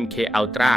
MK Ultra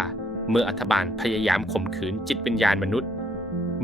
เมื่อรัฐบาลพยายามข่มขืนจิตวิญญาณมนุษย์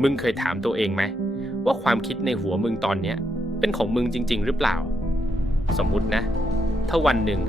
มึงเคยถามตัวเองไหม ว่าความคิดในหัวมึงตอนเนี้ย เป็นของมึงจริง ๆ หรือเปล่า สมมุตินะ ถ้าวันหนึ่ง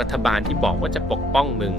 รัฐบาลที่บอกว่าจะปกป้องมึง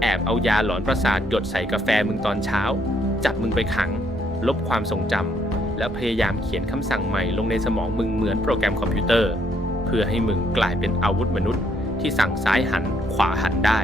แอบเอายาหลอนประสาทหยดใส่กาแฟมึงตอนเช้า จับมึงไปขัง ลบความทรงจำแล้วพยายามเขียนคำสั่งใหม่ลงในสมองมึงเหมือนโปรแกรมคอมพิวเตอร์ เพื่อให้มึงกลายเป็นอาวุธมนุษย์ที่สั่งซ้ายหันขวาหันได้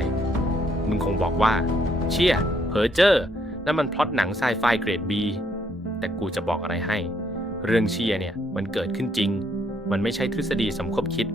มึงคงบอกว่า เชี่ยเพอเจอร์นั่นมันพล็อตหนังไซไฟเกรด B แต่กูจะบอกอะไรให้ เรื่องเชียเนี่ยมันเกิดขึ้นจริง มันไม่ใช่ทฤษฎีสมคบคิด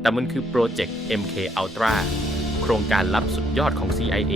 แต่มันคือโปรเจกต์ MK Ultra โครงการลับสุดยอดของ CIA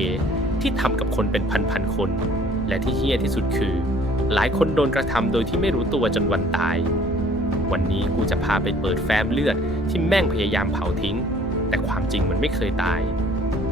ที่ทำกับคนเป็นพันๆคน และที่เฮี้ยที่สุดคือ หลายคนโดนกระทำโดยที่ไม่รู้ตัวจนวันตาย วันนี้กูจะพาไปเปิดแฟ้มเลือดที่แม่งพยายามเผาทิ้ง แต่ความจริงมันไม่เคยตาย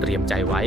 เตรียมใจไว้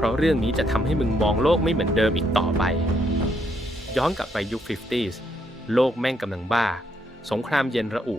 เพราะเรื่องนี้จะทำให้มึงมองโลกไม่เหมือนเดิมอีกต่อไป ย้อนกลับไปยุค 50s โลกแม่งกำลังบ้า สงครามเย็นระอุ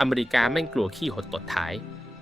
อเมริกาแม่งกลัวขี้หดตดท้าย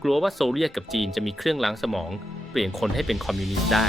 กลัวว่าโซเวียตกับจีนจะมีเครื่องล้างสมอง เปลี่ยนคนให้เป็นคอมมิวนิสต์ได้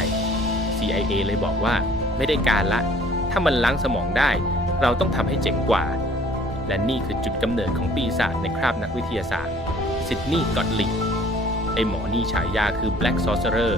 CIA เลยบอกว่าไม่ได้การละ ถ้ามันล้างสมองได้ เราต้องทำให้เจ๋งกว่า และนี่คือจุดกำเนิดของปีศาจในคราบนักวิทยาศาสตร์ซิดนีย์กอตลิกไอหมอนี่ฉายาคือ Black Sorcerer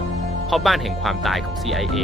เพราะบ้านแห่งความตายของ CIA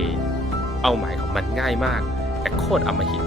เป้าหมายของมันง่ายมากแต่โคตรอำมหิต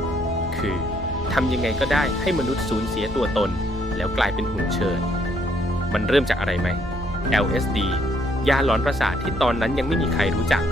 คือทำยังไงก็ได้ให้มนุษย์สูญเสียตัวตน แล้วกลายเป็นหุ่นเชิญ มันเริ่มจากอะไรไหม LSD ยาหลอนประสาทที่ตอนนั้นยังไม่มีใครรู้จัก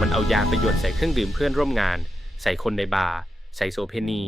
มันเอายาไปหยดใส่เครื่องดื่มเพื่อนร่วมงาน ใส่คนในบาร์ ใส่โซเพนี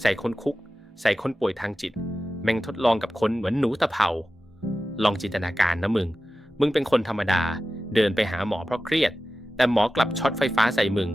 ใส่คนคุก ใส่คนป่วยทางจิต แม่งทดลองกับคนเหมือนหนูตะเภา ลองจินตนาการนะมึง มึงเป็นคนธรรมดา เดินไปหาหมอเพราะเครียด แต่หมอกลับช็อตไฟฟ้าใส่มึง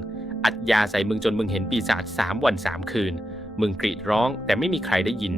อัดยาใส่มึงจนมึงเห็นปีศาจ3วัน3คืน มึงกรีดร้อง แต่ไม่มีใครได้ยิน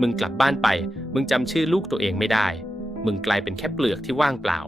มึงกลับบ้านไป มึงจำชื่อลูกตัวเองไม่ได้ มึงกลายเป็นแค่เปลือกที่ว่างเปล่า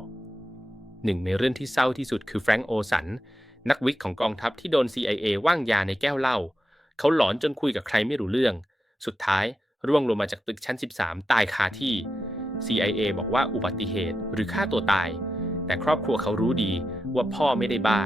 หนึ่งในเรื่องที่เศร้าที่สุดคือแฟรงค์โอสัน นักวิทย์ของกองทัพที่โดน CIA ว่างยาในแก้วเหล้า เขาหลอนจนคุยกับใครไม่รู้เรื่อง สุดท้ายร่วงลงมาจากตึกชั้น 13 ตายคาที่ CIA บอกว่าอุบัติเหตุหรือฆ่าตัวตาย แต่ครอบครัวเขารู้ดีว่าพ่อไม่ได้บ้า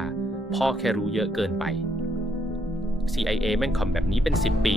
พ่อแค่รู้เยอะเกินไป CIA แม่งคอมแบบนี้เป็น 10 ปี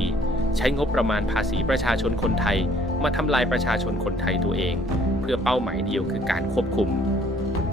ใช้งบประมาณภาษีประชาชนคนไทย มาทำลายประชาชนคนไทยตัวเอง เพื่อเป้าหมายเดียวคือการควบคุม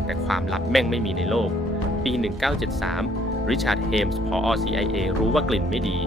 แต่ความลับแม่งไม่มีในโลก ปี 1973 ริชาร์ด เฮมส์ พอ CIA รู้ว่ากลิ่นไม่ดี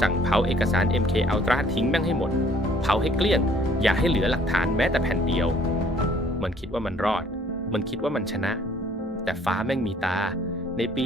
สั่งเผาเอกสาร MK Ultra ทิ้งแม่งให้หมด เผาให้เกลี้ยง อย่าให้เหลือหลักฐานแม้แต่แผ่นเดียว มันคิดว่ามันรอด มันคิดว่ามันชนะ แต่ฟ้าแม่งมีตา ในปี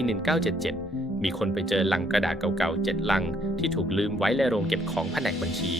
1977 มีคนไปเจอลังกระดาษเก่าๆเจ็ดลัง ที่ถูกลืมไว้ในโรงเก็บของแผนกบัญชี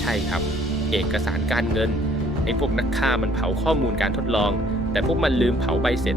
ใช่ครับ เอกสารการเงินไอ้พวกนักฆ่ามันเผาข้อมูลการทดลอง แต่พวกมันลืมเผาใบเสร็จ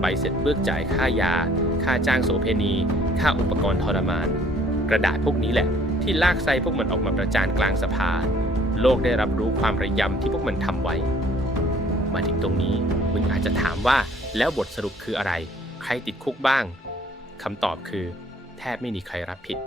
ใบเสร็จเบิกจ่ายค่ายา ค่าจ้างโสเพณี ค่าอุปกรณ์ทรมาน กระดาษพวกนี้แหละ ที่ลากไส้พวกมันออกมาประจานกลางสภา โลกได้รับรู้ความระยำที่พวกมันทำไว้ มาถึงตรงนี้ มึงอาจจะถามว่าแล้วบทสรุปคืออะไร ใครติดคุกบ้างคำตอบคือ แทบไม่มีใครรับผิด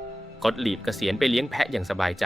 กดหลีบเกษียณไปเลี้ยงแพะอย่างสบายใจ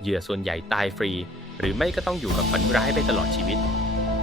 เหยื่อส่วนใหญ่ตายฟรี หรือไม่ก็ต้องอยู่กับฝันร้ายไปตลอดชีวิต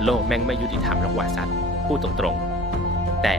โลกแม่งไม่ยุติธรรมหรอกว่าสัตว์พูดตรงๆ แต่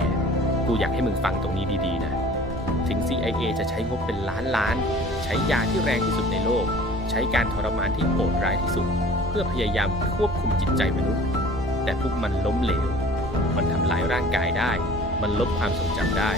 กูอยากให้มึงฟังตรงนี้ดีๆนะ ถึง CIA จะใช้งบเป็นล้านล้าน ใช้ยาที่แรงที่สุดในโลก ใช้การทรมานที่โหดร้ายที่สุด เพื่อพยายามควบคุมจิตใจมนุษย์ แต่พวกมันล้มเหลว มันทำลายร่างกายได้ มันลบความทรงจำได้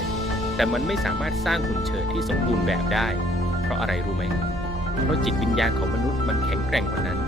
แต่มันไม่สามารถสร้างหุ่นเชิดที่สมบูรณ์แบบได้ เพราะอะไรรู้ไหม เพราะจิตวิญญาณของมนุษย์มันแข็งแกร่งกว่านั้น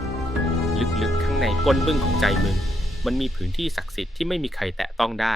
ลึกๆข้างในก้นบึ้งของใจมึง มันมีพื้นที่ศักดิ์สิทธิ์ที่ไม่มีใครแตะต้องได้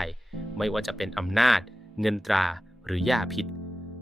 ไม่ว่าจะเป็นอำนาจ เงินตราหรือยาพิษ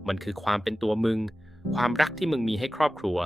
มันคือความเป็นตัวมึง ความรักที่มึงมีให้ครอบครัว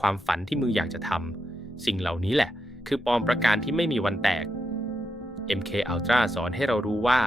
ความฝันที่มึงอยากจะทำสิ่งเหล่านี้แหละ คือปอมประการที่ไม่มีวันแตก MK Ultra สอนให้เรารู้ว่า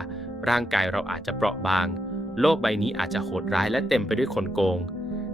ร่างกายเราอาจจะเปราะบาง โลกใบนี้อาจจะโหดร้ายและเต็มไปด้วยคนโกง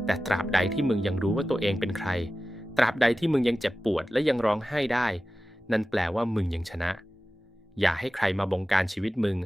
แต่ตราบใดที่มึงยังรู้ว่าตัวเองเป็นใคร ตราบใดที่มึงยังเจ็บปวดและยังร้องไห้ได้ นั่นแปลว่ามึงยังชนะ อย่าให้ใครมาบงการชีวิตมึง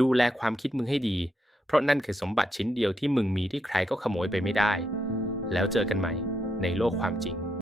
ดูแลความคิดมึงให้ดี เพราะนั่นคือสมบัติชิ้นเดียวที่มึงมีที่ใครก็ขโมยไปไม่ได้ แล้วเจอกันใหม่ในโลกความจริง